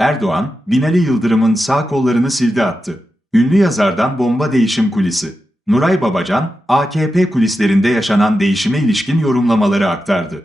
Erdoğan, Binali Yıldırım'ın sağ kollarını sildi attı. Ünlü yazardan bomba değişim kulisi. Nuray Babacan, AKP kulislerinde yaşanan değişime ilişkin yorumlamaları aktardı.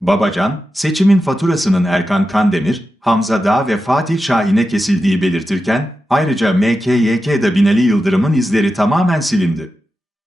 Babacan, seçimin faturasının Erkan Kandemir, Hamza Dağ ve Fatih Şahin'e kesildiği belirtirken, ayrıca MKYK'da Binali Yıldırım'ın izleri tamamen silindi.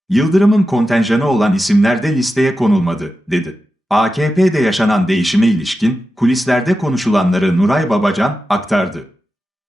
Yıldırım'ın kontenjanı olan isimler de listeye konulmadı, dedi. AKP'de yaşanan değişime ilişkin kulislerde konuşulanları Nuray Babacan aktardı.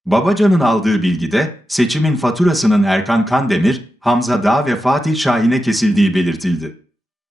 Babacan'ın aldığı bilgide seçimin faturasının Erkan Kandemir, Hamza Dağ ve Fatih Şahin'e kesildiği belirtildi.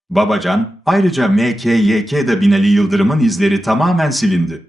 Babacan, ayrıca MKYK'da Binali Yıldırım'ın izleri tamamen silindi.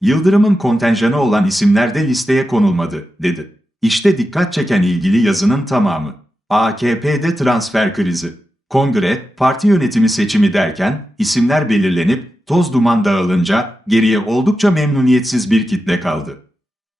Yıldırım'ın kontenjanı olan isimler de listeye konulmadı, dedi. İşte dikkat çeken ilgili yazının tamamı. AKP'de transfer krizi. Kongre, parti yönetimi seçimi derken isimler belirlenip toz duman dağılınca geriye oldukça memnuniyetsiz bir kitle kaldı.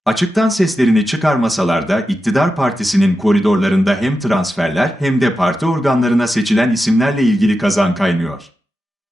Açıktan seslerini çıkarmasalar da iktidar partisinin koridorlarında hem transferler hem de parti organlarına seçilen isimlerle ilgili kazan kaynıyor.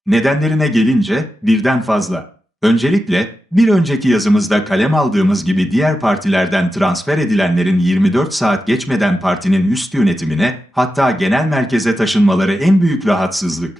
Nedenlerine gelince birden fazla. Öncelikle bir önceki yazımızda kalem aldığımız gibi diğer partilerden transfer edilenlerin 24 saat geçmeden partinin üst yönetimine hatta genel merkeze taşınmaları en büyük rahatsızlık.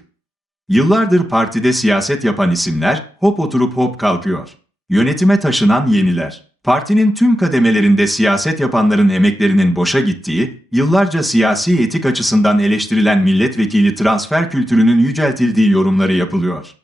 Yıllardır partide siyaset yapan isimler hop oturup hop kalkıyor. Yönetime taşınan yeniler. Partinin tüm kademelerinde siyaset yapanların emeklerinin boşa gittiği, yıllarca siyasi etik açısından eleştirilen milletvekili transfer kültürünün yüceltildiği yorumları yapılıyor.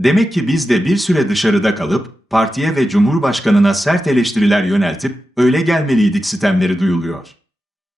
Demek ki biz de bir süre dışarıda kalıp partiye ve Cumhurbaşkanına sert eleştiriler yöneltip öyle gelmeliydik sistemleri duyuluyor.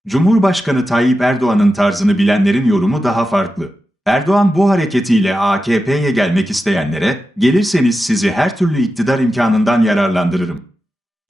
Cumhurbaşkanı Tayyip Erdoğan'ın tarzını bilenlerin yorumu daha farklı. Erdoğan bu hareketiyle AKP'ye gelmek isteyenlere, gelirseniz sizi her türlü iktidar imkanından yararlandırırım.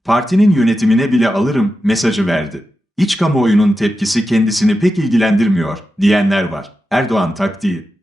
Partinin yönetimine bile alırım mesajı verdi. İç kamuoyunun tepkisi kendisini pek ilgilendirmiyor diyenler var. Erdoğan taktiği.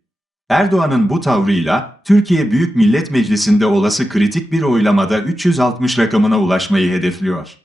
Erdoğan'ın bu tavrıyla Türkiye Büyük Millet Meclisi'nde olası kritik bir oylamada 360 rakamına ulaşmayı hedefliyor.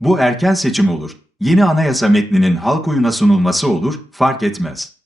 Bu erken seçim olur, yeni anayasa metninin halk oyuna sunulması olur, fark etmez.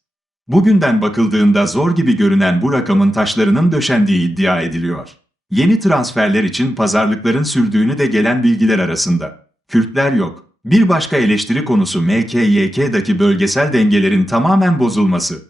Bugünden bakıldığında zor gibi görünen bu rakamın taşlarının döşendiği iddia ediliyor. Yeni transferler için pazarlıkların sürdüğünü de gelen bilgiler arasında. Kürtler yok. Bir başka eleştiri konusu MKYK'daki bölgesel dengelerin tamamen bozulması.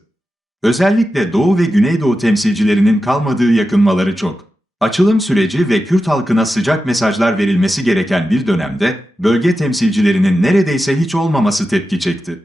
Özellikle Doğu ve Güneydoğu temsilcilerinin kalmadığı yakınmaları çok. Açılım süreci ve Kürt halkına sıcak mesajlar verilmesi gereken bir dönemde bölge temsilcilerinin neredeyse hiç olmaması tepki çekti.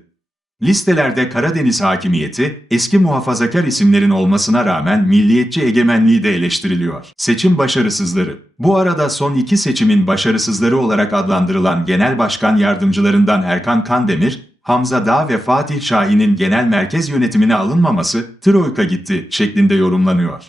Listelerde Karadeniz hakimiyeti, eski muhafazakar isimlerin olmasına rağmen milliyetçi egemenliği de eleştiriliyor. Seçim başarısızları. Bu arada son iki seçimin başarısızları olarak adlandırılan genel başkan yardımcılarından Erkan Kandemir, Hamza Dağ ve Fatih Şahin'in genel merkez yönetimine alınmaması Troika gitti şeklinde yorumlanıyor.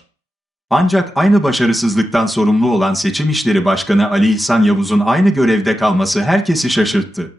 Ancak aynı başarısızlıktan sorumlu olan Seçim İşleri Başkanı Ali İhsan Yavuz'un aynı görevde kalması herkesi şaşırttı.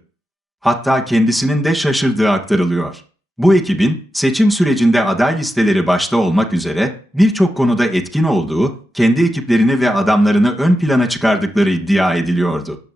Hatta kendisinin de şaşırdığı aktarılıyor. Bu ekibin seçim sürecinde aday listeleri başta olmak üzere birçok konuda etkin olduğu, kendi ekiplerini ve adamlarını ön plana çıkardıkları iddia ediliyordu.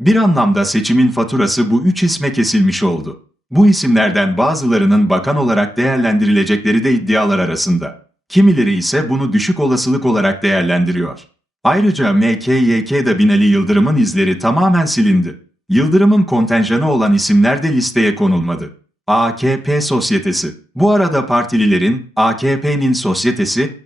Bir anlamda seçimin faturası bu üç isme kesilmiş oldu. Bu isimlerden bazılarının bakan olarak değerlendirilecekleri de iddialar arasında. Kimileri ise bunu düşük olasılık olarak değerlendiriyor. Ayrıca MKYK'da Binali Yıldırım'ın izleri tamamen silindi. Yıldırım'ın kontenjanı olan isimler de listeye konulmadı. AKP Sosyetesi. Bu arada partililerin AKP'nin sosyetesi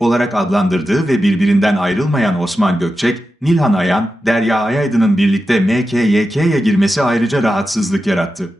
olarak adlandırdığı ve birbirinden ayrılmayan Osman Gökçek, Nilhan Ayan, Derya Ayaydın'ın birlikte MKYK'ye girmesi ayrıca rahatsızlık yarattı.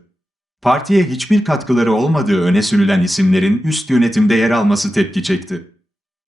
Partiye hiçbir katkıları olmadığı öne sürülen isimlerin üst yönetimde yer alması tepki çekti.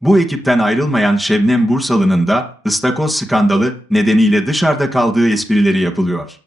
Bu ekipten ayrılmayan Şebnem Bursalı'nın da ıstakoz skandalı nedeniyle dışarıda kaldığı esprileri yapılıyor.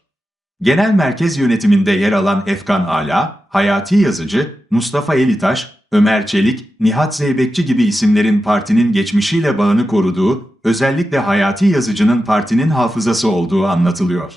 Genel merkez yönetiminde yer alan Efkan Ala, Hayati Yazıcı, Mustafa Elitaş, Ömer Çelik, Nihat Zeybekçi gibi isimlerin partinin geçmişiyle bağını koruduğu, özellikle Hayati Yazıcı'nın partinin hafızası olduğu anlatılıyor.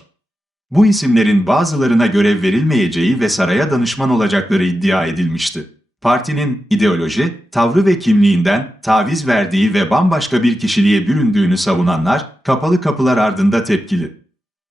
Bu isimlerin bazılarına görev verilmeyeceği ve saraya danışman olacakları iddia edilmişti. Partinin ideoloji, tavrı ve kimliğinden taviz verdiği ve bambaşka bir kişiliğe büründüğünü savunanlar kapalı kapılar ardında tepkili.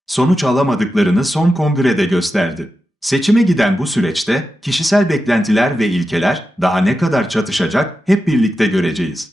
Sonuç alamadıklarını son kongrede gösterdi. Seçime giden bu süreçte kişisel beklentiler ve ilkeler daha ne kadar çatışacak hep birlikte göreceğiz.